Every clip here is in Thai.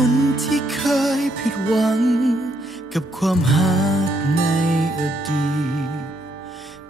คนที่เคยผิดหวัง กับความหักในอดีต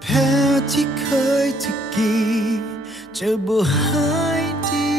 แพ้ที่เคยทะกีจะบ่หายดี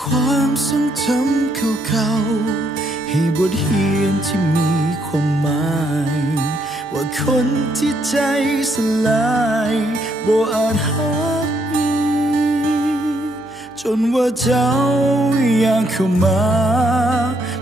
ความทรงจำเก่าๆให้บทเรียนที่มีความหมาย ว่าคนที่ใจสลายบ่อาจหัก จนว่าเจ้าอยากเข้ามา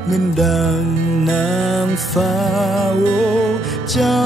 เหมือนดังนางฟ้าโอ้เจ้า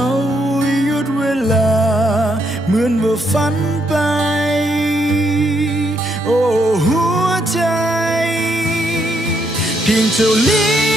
หยุดเวลา เหมือนว่าฝันไป โอ้หัวใจ เพียงเจ้าลี้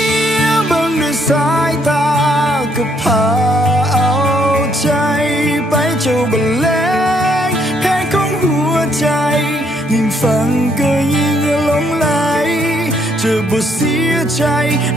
เจะบ่เสียใจ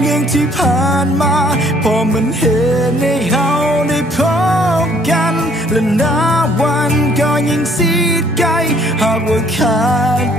เรื่องที่ผ่านมา พอมันเห็นในเฮาได้พบกัน และนาวันก็ยิ่งสีดไกลหากว่าขาด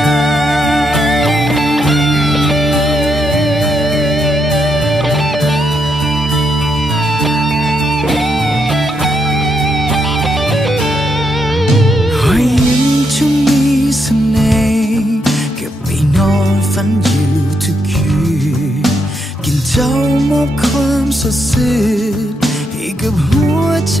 เจ้ามอบความสดชื่นให้กับหัวใจ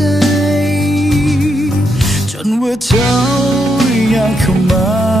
จนว่าเจ้าอยากเข้ามา